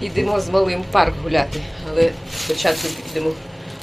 Йдемо з малим в парк гуляти, але спочатку підемо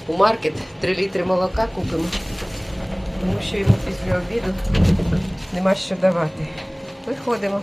у маркет, 3 літри молока купимо, тому що йому після обіду нема що давати. Виходимо.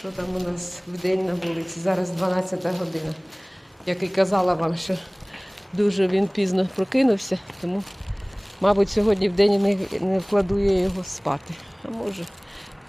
Що там у нас в день на вулиці? Зараз 12 година. Як і казала вам, що дуже він пізно прокинувся, тому, мабуть, сьогодні в день не, не вкладу я його спати. А може,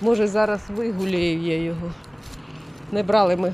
може зараз вигуляю я його. Не брали ми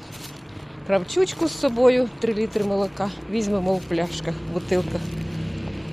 кравчучку з собою, 3 літри молока, візьмемо в пляшках, бутилках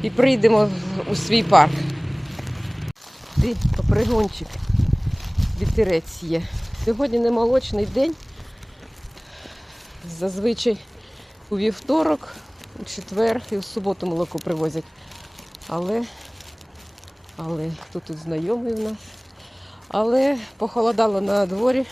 і прийдемо у свій парк. Ти попригончик, вітерець є. Сьогодні не молочний день. Зазвичай у вівторок, у четвер і в суботу молоко привозять. Але, але хто тут знайомий в нас? Але похолодало на дворі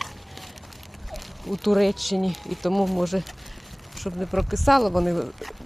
у Туреччині і тому може, щоб не прокисало, вони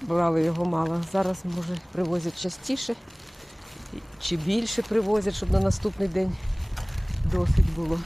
брали його мало. Зараз може привозять частіше чи більше привозять, щоб на наступний день досить було.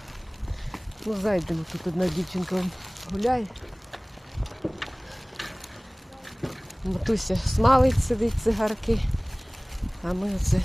Ну, зайдемо, тут одна дівчинка гуляє. Матуся смалить, сидить цигарки. А ми оце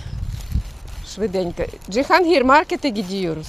швиденько. Джихангір, маркети гідіюрус.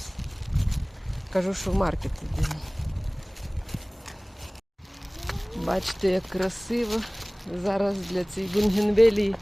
Кажу, що в маркет. Бачите, як красиво. Зараз для цієї Бунгенвелії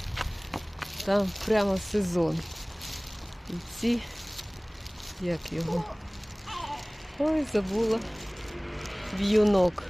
там прямо сезон. І ці, як його? Ой, забула. В'юнок.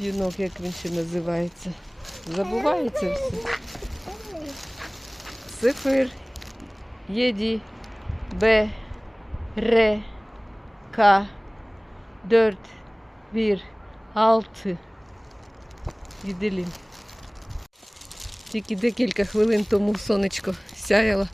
В'юнок, як він ще називається. Забувається все. Цифр. Єді. Б. Р. К. Дörт. Bir. Altı. Віделін. Тільки декілька хвилин тому сонечко сяяло,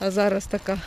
а зараз така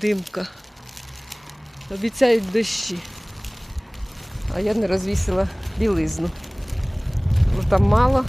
димка. Обіцяють дощі. А я не розвісила білизну. Бо там мало,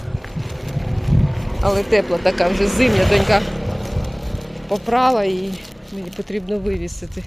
але тепла така вже зимня донька попрала і мені потрібно вивісити.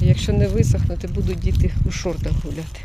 Якщо не висохнути, будуть діти у шортах гуляти.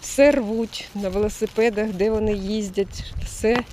Все рвуть на велосипедах, де вони їздять, все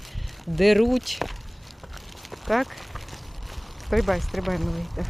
деруть. Так? Стрибай, стрибай, малий. Так.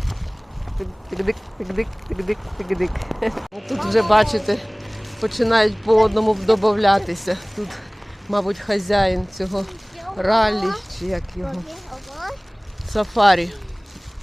Тик-дик, тик-дик, тик-дик, тик-дик. Тут вже бачите, починають по одному додатися. Тут, мабуть, хазяїн цього раллі, чи як його, сафарі.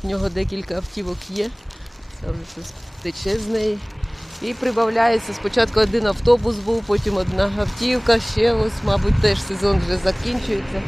В нього декілька автівок є. Це вже щось тече з неї. І прибавляється. Спочатку один автобус був, потім одна автівка, ще ось, мабуть, теж сезон вже закінчується.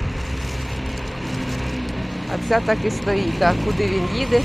А ця так і стоїть. Так, куди він їде?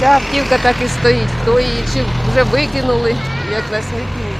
Ця автівка так і стоїть. Хто її чи вже викинули, як на смітник.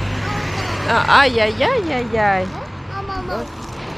Ай-яй-яй-яй-яй.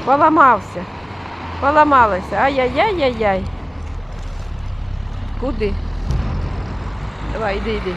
Поламався. Поламалося. Ай-яй-яй-яй-яй. Куди? Давай, іди, іди.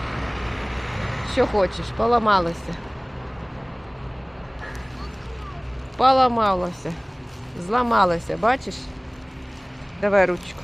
Що хочеш, поламалося. Поламалося. Зламалося, бачиш? Давай ручку.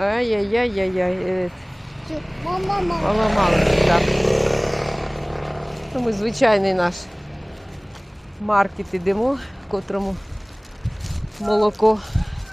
Ай-яй-яй-яй-яй. Поламалося, так. Ну, ми звичайний наш маркет ідемо, котрому молоко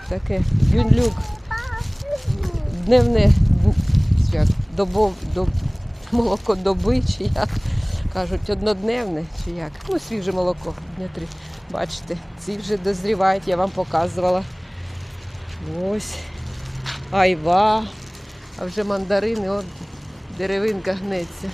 таке бюнлюк. Дневне як, добов, доб, молоко доби, чи як кажуть, однодневне, чи як. Ну, свіже молоко, дня три. Бачите, ці вже дозрівають, я вам показувала. Ось. Айва. А вже мандарини, от деревинка гнеться.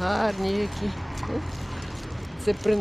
Гарні які. Це, е,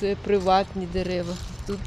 це приватні дерева. Тут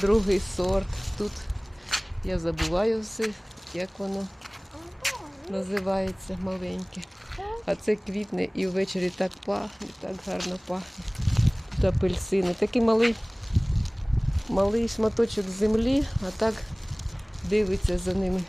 другий сорт. Тут я забуваю все, як воно називається маленьке. А це квітне і ввечері так пахне, так гарно пахне. Тут апельсини. Такий малий, малий шматочок землі, а так дивиться за ними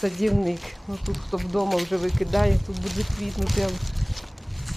садівник. Ну, тут хто вдома вже викидає, тут буде квітнути, але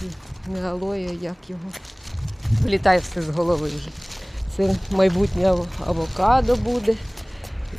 ці як його. Вилітає все з голови вже. Це майбутнє авокадо буде.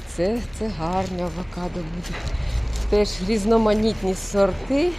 Це, це гарне авокадо буде. Теж різноманітні сорти.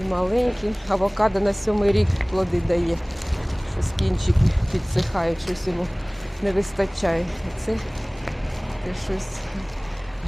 і маленькі. Авокадо на сьомий рік плоди дає. Щось кінчики підсихають, щось йому не вистачає. І це щось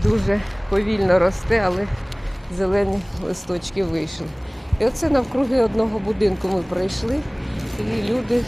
дуже повільно росте, але зелені листочки вийшли. І оце навкруги одного будинку ми пройшли, і люди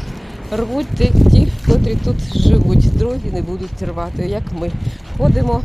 рвуть ті, котрі тут живуть, другі не будуть рвати, як ми. Ходимо,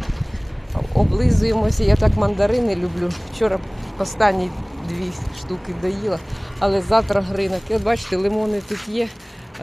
облизуємося. Я так мандарини люблю. Вчора останні дві штуки доїла, але завтра ринок. І от бачите, лимони тут є,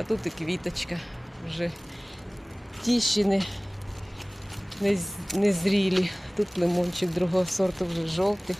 а тут і квіточка вже ті ще не, не, з- не зрілі. Тут лимончик другого сорту вже жовтий.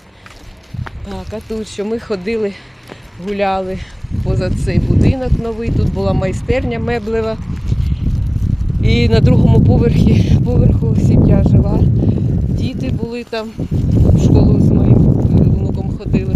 Так, а тут що ми ходили, гуляли поза цей будинок новий. Тут була майстерня меблева. І на другому поверхі поверху сім'я жила. Діти були там, в школу з моїм внуком ходили.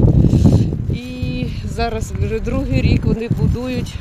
І зараз вже другий рік вони будують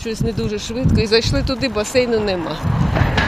щось не дуже швидко. І зайшли туди, басейну нема.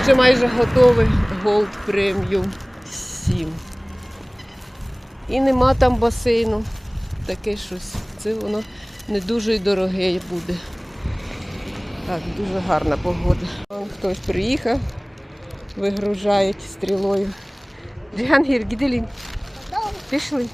Вже майже готовий Gold Premium 7. І нема там басейну. Таке щось. Це воно не дуже й дороге буде. Так, дуже гарна погода. Хтось приїхав, вигружають стрілою. Джигангір, гіделін. Пішли.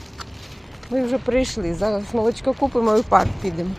Ми вже прийшли. Зараз молочко купимо і в парк підемо.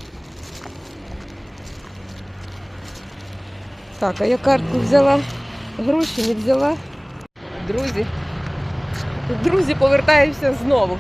Так, а я картку взяла, гроші не взяла. Друзі. Друзі, повертаюся знову.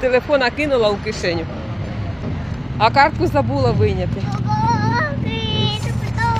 Телефона кинула у кишеню. А картку забула вийняти.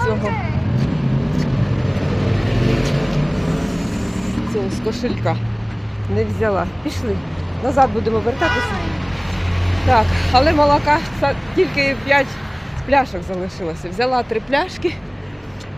Цього. Цього з кошелька. Не взяла. Пішли. Назад будемо вертатися. Так, але молока тільки 5 пляшок залишилося. Взяла три пляшки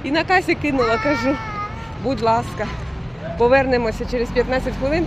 і на касі кинула, кажу, будь ласка, повернемося через 15 хвилин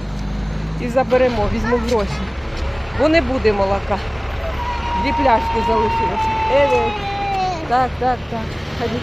і заберемо, візьму гроші. Бо не буде молока. Дві пляшки залишилося. Еве. Так, так, так. Ходіть.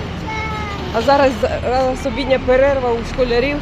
А зараз, зараз перерва у школярів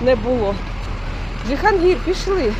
не було. Джихангір, пішли.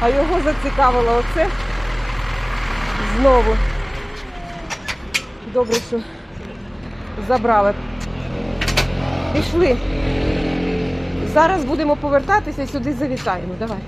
А його зацікавило оце знову. Добре, що забрали. Пішли. Зараз будемо повертатися і сюди завітаємо. Давай.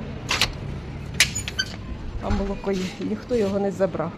Там молоко є. Ніхто його не забрав.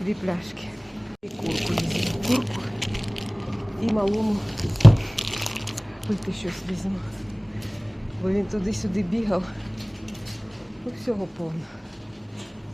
Дві пляшки. І курку візьму. Курку. І малому пити щось візьму. Бо він туди-сюди бігав. Ну, всього повно.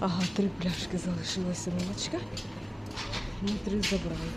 Ага, три пляшки залишилося молочка. Ми три забрали.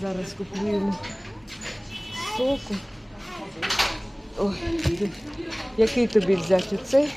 Зараз купуємо соку. Ой, який тобі взяти? Оцей?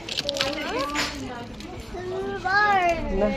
На.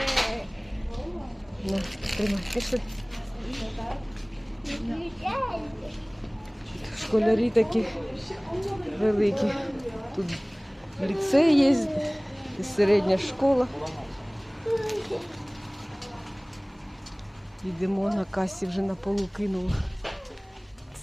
На, тримай, пішли. Школярі такі великі. Тут ліцей є, і середня школа. Йдемо на касі, вже на полу кинула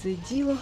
це діло.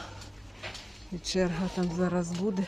І черга там зараз буде.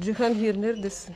Джихангір Нердес.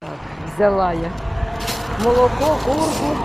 Так, взяла я молоко, курку.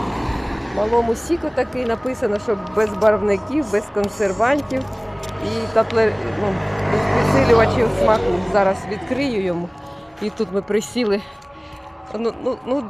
Малому сіку такий написано, що без барвників, без консервантів і татле, ну, підсилювачів смаку. Зараз відкрию йому. І тут ми присіли. Ну, ну, ну,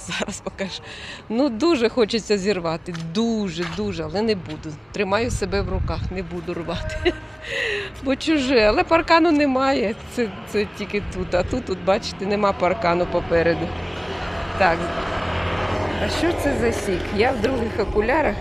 зараз покажу. Ну, дуже хочеться зірвати. Дуже, дуже, але не буду. Тримаю себе в руках, не буду рвати. Бо чуже, але паркану немає. Це, це тільки тут. А тут, тут, бачите, нема паркану попереду. Так, а що це за сік? Я в других окулярах.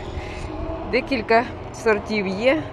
Декілька сортів є.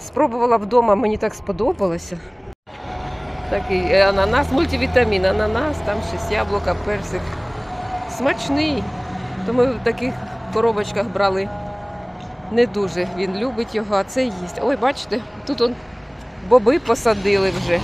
Спробувала вдома, мені так сподобалося. Такий ананас, мультивітамін, ананас, там щось яблука, персик. Смачний. То ми в таких коробочках брали. Не дуже він любить його, а це їсть. Ой, бачите, тут он боби посадили вже.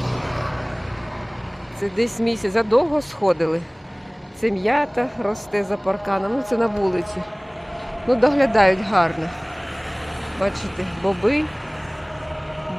Це десь місяць, а довго сходили. Це м'ята росте за парканом, ну це на вулиці. Ну, доглядають гарно. Бачите, боби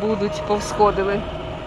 будуть, повсходили.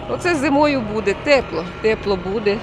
Оце зимою буде тепло, тепло буде.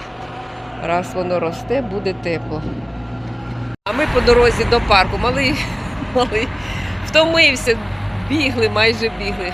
Раз воно росте, буде тепло. А ми по дорозі до парку. Малий, малий втомився, бігли, майже бігли.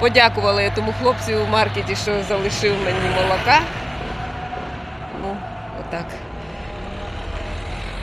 Подякували тому хлопцю у маркеті, що залишив мені молока. Ну, отак.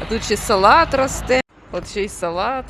А тут ще салат росте. От ще й салат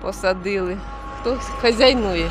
посадили. Хтось хазяйнує.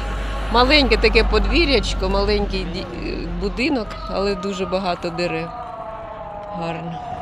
Маленьке таке подвір'ячко, маленький е, будинок, але дуже багато дерев. Гарно.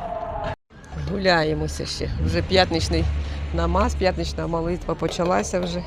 Гуляємося ще. Вже п'ятничний намаз, п'ятнична молитва почалася вже.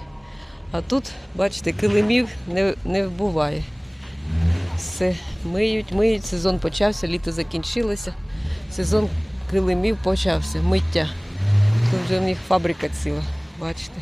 А тут, бачите, килимів не, не вбуває. Все миють, миють, сезон почався, літо закінчилося. Сезон килимів почався, миття. Тут вже в них фабрика ціла, бачите.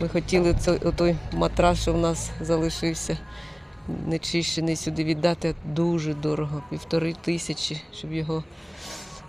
Ми хотіли отой матрас, що в нас залишився, нечищений сюди віддати дуже дорого, півтори тисячі, щоб його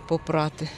попрати.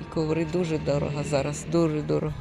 І коври дуже дорого зараз, дуже дорого.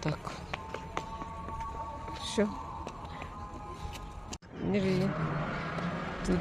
Так. Що? Тут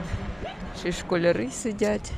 ще школяри сидять.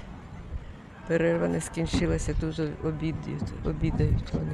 Перерва не скінчилася, дуже обідають, обідають вони.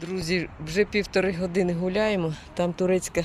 Друзі, вже півтори години гуляємо. Там турецька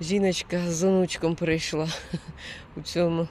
жіночка з онучком прийшла у цьому,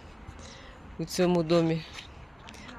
у цьому домі.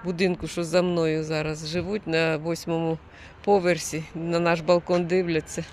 Будинку, що за мною зараз живуть на восьмому поверсі. На наш балкон дивляться.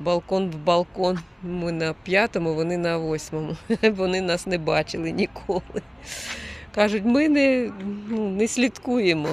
Балкон в балкон. Ми на п'ятому, вони на восьмому. Вони нас не бачили ніколи. Кажуть, ми не, ну, не слідкуємо.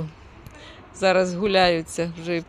Зараз гуляються вже,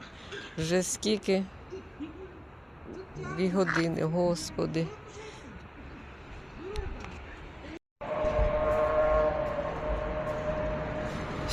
вже скільки? Дві години, господи.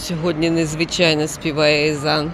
Сьогодні незвичайно співає Езан.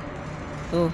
О.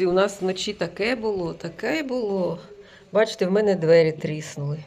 У нас вночі таке було, таке було. Бачите, в мене двері тріснули.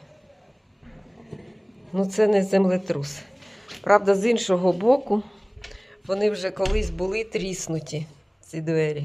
Ну, це не землетрус. Правда, з іншого боку, вони вже колись були тріснуті, ці двері,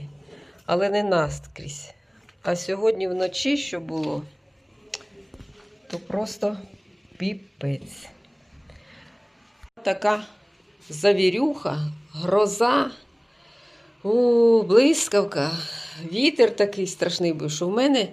але не наскрізь. А сьогодні вночі, що було, то просто піпець. Така завірюха, гроза, о, блискавка, вітер такий страшний був, що в мене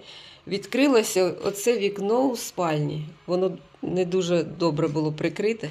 відкрилося оце вікно у спальні. Воно не дуже добре було прикрите.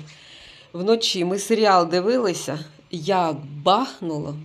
Вночі ми серіал дивилися, як бахнуло.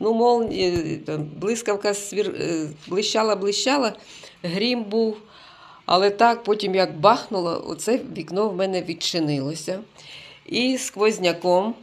Ну, мол, е, блискавка свір... е, блищала, блищала, грім був. Але так, потім як бахнуло, оце вікно в мене відчинилося. І сквозняком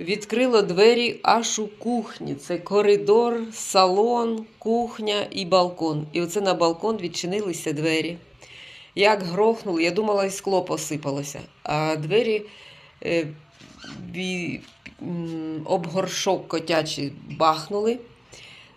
відкрило двері аж у кухні. Це коридор, салон, кухня і балкон. І оце на балкон відчинилися двері. Як грохнули, я думала, і скло посипалося. А двері е, бі, об горшок котячий бахнули.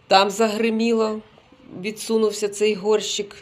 Там загриміло, відсунувся цей горщик.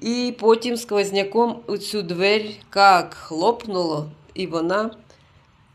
І потім сквозняком у цю двері як хлопнуло, і вона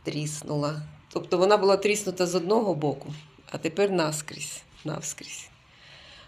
тріснула. Тобто вона була тріснута з одного боку, а тепер наскрізь, навскрізь.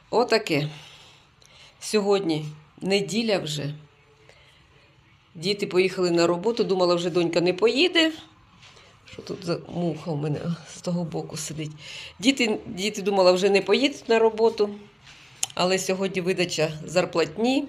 Отаке. Сьогодні неділя вже. Діти поїхали на роботу, думала, вже донька не поїде. Що тут за муха у мене з того боку сидить. Діти, діти думала, вже не поїдуть на роботу, але сьогодні видача зарплатні,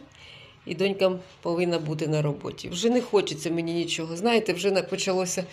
і донька повинна бути на роботі. Вже не хочеться мені нічого. Знаєте, вже почалося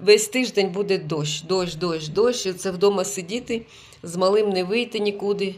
весь тиждень буде дощ, дощ, дощ, дощ. І це вдома сидіти, з малим не вийти нікуди.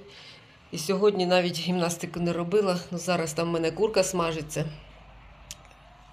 І сьогодні навіть гімнастику не робила. Ну, зараз там в мене курка смажиться.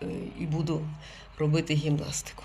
Е, І буду робити гімнастику.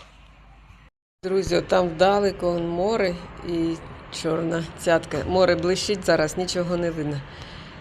Друзі, там вдалеко море і чорна цятка. Море блищить зараз, нічого не видно.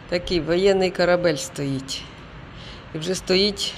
Такий воєнний корабель стоїть. І вже стоїть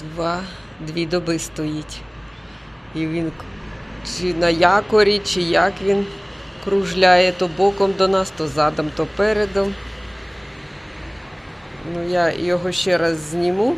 два, дві доби стоїть. І він чи на якорі, чи як він кружляє то боком до нас, то задом, то передом. Ну, я його ще раз зніму,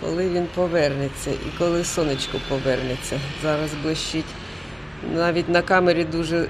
коли він повернеться і коли сонечко повернеться. Зараз блищить. Навіть на камері дуже,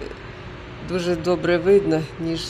дуже добре видно, ніж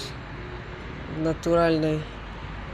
натуральної,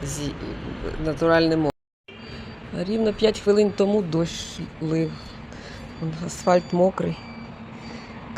зі... натуральне море. Рівно 5 хвилин тому дощ лив. Вон Асфальт мокрий.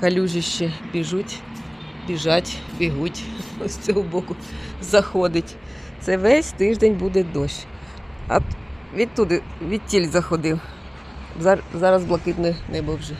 Калюжі ще біжуть, біжать, бігуть. Ось цього боку заходить. Це весь тиждень буде дощ. А відтуди, відтіль заходив. Зараз блакитне небо вже.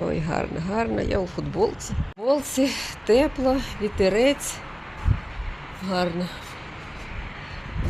Ой, гарно, гарно. Я у футболці. В футболці тепло, вітерець. Гарно.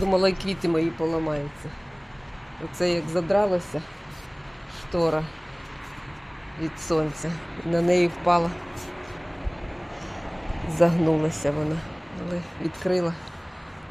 Думала, і квіти мої поламаються. Оце як задралося штора від сонця. На неї впала. Загнулася вона, але відкрила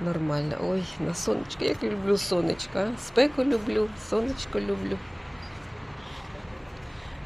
нормально. Ой, на сонечко. Як люблю сонечко. а? Спеку люблю, сонечко люблю.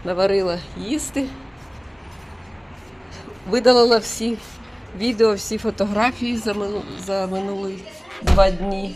Наварила їсти. Видалила всі відео, всі фотографії за, мину, за минулі два дні.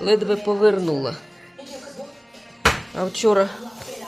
Ледве повернула. А вчора,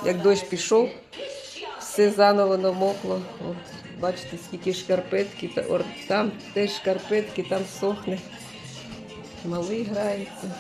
як дощ пішов, все заново намокло. От, бачите, скільки шкарпетки, та, ор, там теж шкарпетки, там сохне. Малий грається,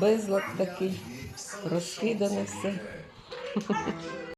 безлад такий, розкидане все.